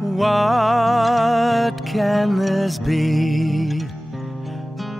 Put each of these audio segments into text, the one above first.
what can this be?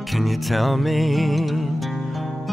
Can you tell me?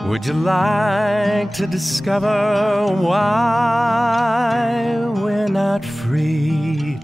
Would you like to discover why we're not free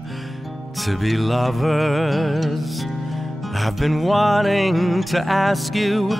to be lovers? I've been wanting to ask you,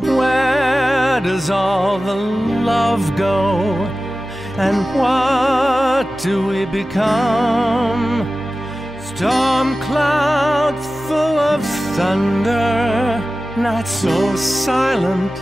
where does all the love go? And what do we become? Storm clouds full of thunder, not so silent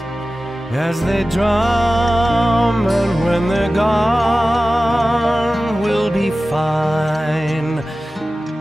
as they drum, and when they're gone, we'll be fine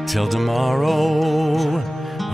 till tomorrow.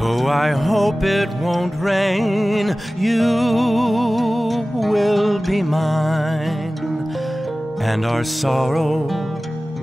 Oh, I hope it won't rain. You will be mine, and our sorrow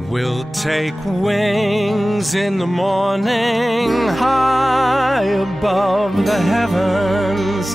will take wings in the morning high above the heavens.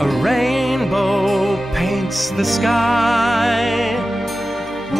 A rainbow paints the sky.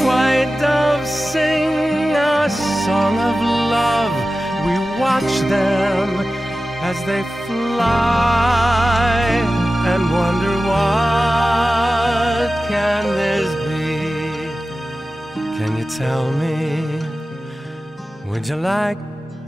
White doves sing a song of love. We watch them as they fly and wonder Can you tell me? Would you like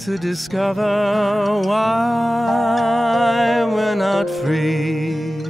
to discover why we're not free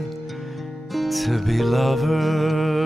to be lovers?